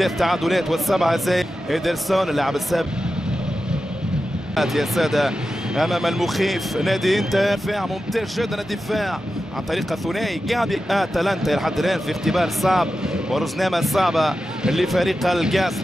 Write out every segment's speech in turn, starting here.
ثلاث تعادلات والسبعة زي إيدرسون اللاعب السابق يا سادة أمام المخيف نادي إنتر. دفاع ممتاز جدا الدفاع. عن طريق الثنائي جابي أتلانتا لحد الآن في اختبار صعب. ورزنامة صعبة لفريق الجاس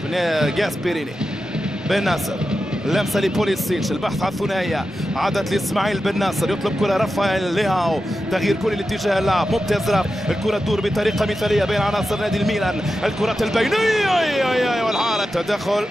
جاسبريني. بن ناصر. لمسة لبوليسيتش البحث عن الثنائيه عادت لإسماعيل بن ناصر. يطلب كرة رافائيل ليهاو تغيير كل الاتجاه. اللعب ممتاز رف الكرة تدور بطريقة مثالية بين عناصر نادي الميلان. الكرات البينيه والحارة تدخل.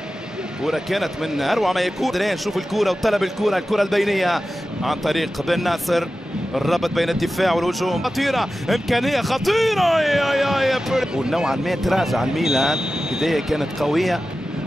كرة كانت من أروع ما يكون. درين شوف الكرة وطلب الكرة. الكرة البينية عن طريق بن ناصر. الربط بين الدفاع والهجوم. خطيرة. إمكانية خطيرة. يا يا يا ونوعا ما تراجع الميلان. بداية كانت قوية.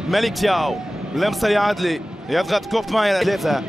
ملك تياو لمسة لعدلي. يضغط كوب ماير ثلاثة.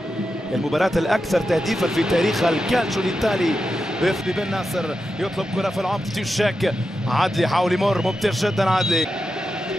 المباراة الأكثر تهديفا في تاريخ الكالتشو الإيطالي. بن بن ناصر يطلب كرة في العمق. تشاك عدلي حاول يمر. ممتاز جدا عدلي.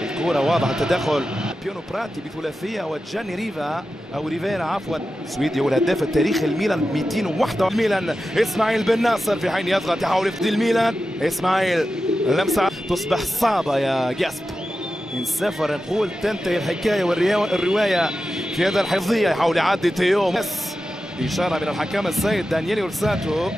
الكرة واضحة. التدخل بيونو براتي بثلاثية وجاني ريفا أو ريفيرا عفوا. سويدي هو الهداف التاريخي الميلان 201 الميلان إسماعيل بن ناصر في حين يضغط. يحاول يفدي الميلان. إسماعيل اللمسة تصبح صعبة يا جاسب. من سفر نقول تنتهي الحكاية والرواية في هذا الحفظية يحاول يعدي تيو بس إشارة من الحكم السيد دانييلي أورساتو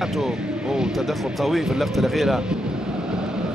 أوه تدخل قوي في اللفتة الأخيرة.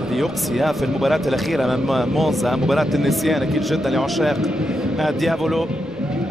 الذي يقصي في المباراة الأخيرة أمام مونزا مباراة النسيان أكيد جدا لعشاق ديافولو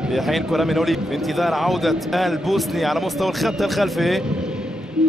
في حين كرة من أولي في انتظار عودة البوسني على مستوى الخط الخلفي.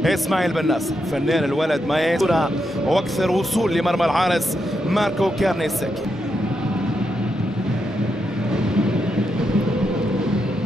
إسماعيل بن ناصر فنان الولد ما وأكثر وصول لمرمى الحارس ماركو كارنيساكي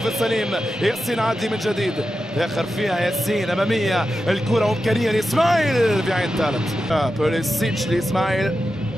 السليم ياسين عدلي من جديد. ياخر فيها ياسين أمامية. الكرة أمكانية لإسماعيل بعين ثالث بوليسيتش لإسماعيل.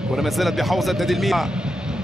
كرة ما زالت بحوزة نادي الميلان.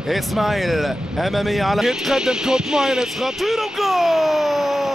إسماعيل أمامية على يتقدم كوب ماينس خطيره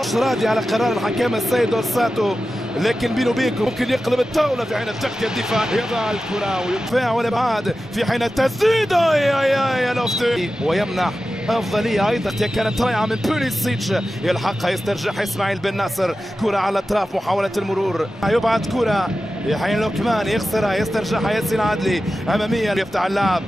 وجول راضي على قرار الحكام السيد أورساتو. لكن بينه وبينكم ممكن يقلب الطاولة في حين التغطية الدفاع. يضع الكرة ويدفع والابعاد في حين التسديده يا يا يا لوفتي ويمنح أفضلية. أيضا كانت رائعه من بوليسيتش. يلحقها يسترجعها إسماعيل بن ناصر. كرة على الأطراف محاولة المرور. يبعد كرة. في لوكمان يخسرها. يسترجعها ياسين عدلي. اماميا يفتح اللعب.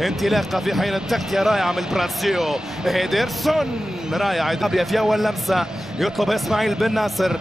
انطلاقة في حين التغطية رائعة من برازيو. هيدرسون رائع. في أول لمسة. يطلب إسماعيل بن ناصر.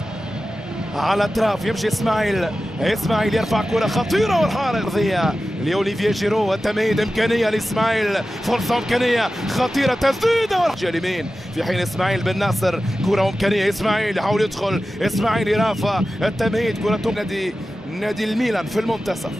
على الاطراف يمشي إسماعيل. إسماعيل يرفع كرة خطيرة والحارة ارضيه لاوليفييه جيرو التمهيد إمكانية لإسماعيل. فرصة إمكانية خطيرة تسديدة والجهه اليمين. في حين إسماعيل بن ناصر كرة إمكانية. إسماعيل يحاول يدخل. إسماعيل يرافع. التمهيد كرة نادي نادي الميلان في المنتصف.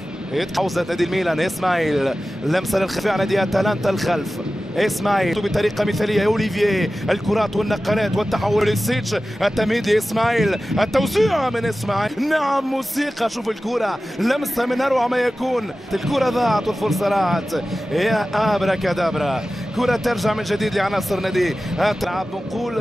حوزة نادي الميلان. إسماعيل لمسة للخفاء نادي أتلانتا الخلف. اسماعيل بطريقه مثالية أوليفييه. الكرات والنقلات والتحول للسيتش التمهيد لاسماعيل التوسيع من إسماعيل. نعم موسيقى. شوف الكرة. لمسة من أروع ما يكون. الكرة ضاعت والفرصة راحت. يا ابرا كرة ترجع من جديد لعناصر نادي تلعب نقول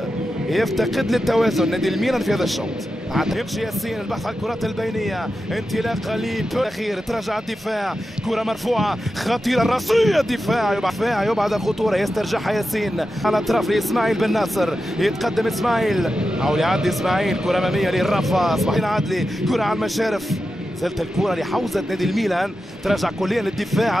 يفتقد للتوازن نادي الميلان في هذا الشوط. يمشي ياسين البحث عن الكرات البينية. انطلاقة الاخير تراجع الدفاع. كرة مرفوعة خطيرة راسية. الدفاع يبعد يبعد الخطوره يسترجعها ياسين. على اطراف لإسماعيل بن ناصر. يتقدم إسماعيل. أو يعدي إسماعيل. كرة أمامية للرفا اصبح عدلي. كرة على المشارف. زلت الكرة لحوزة نادي الميلان. تراجع كليا للدفاع.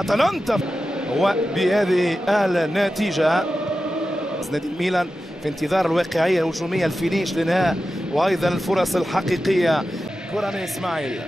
أتلانتا. وبهذه النتيجة نادي الميلان في انتظار الواقعية الهجومية الفينيش لانهاء وأيضا الفرص الحقيقية. كرة من إسماعيل.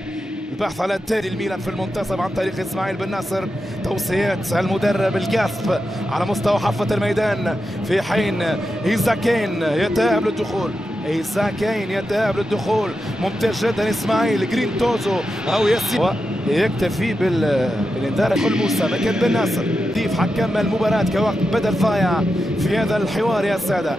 البحث على التالي الميلان في المنتصف عن طريق إسماعيل بن ناصر. توصيات المدرب الكاسب على مستوى حافة الميدان. في حين ايزاكين يتاهب للدخول. ايزاكين يتاهب للدخول. ممتاز جدا إسماعيل. جرين توزو أو ياسين. يكتفي بالإنذار كل موسى مكان بن ناصر. ضيف حكم المباراة كوقت بدل ضايع في هذا الحوار يا سادة.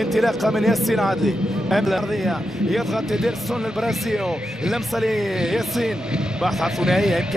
انطلاقة من ياسين عدلي. أمل الأرضية يضغط ديرسون البرازيلي لمسة لياسين. بحث عن ثنائية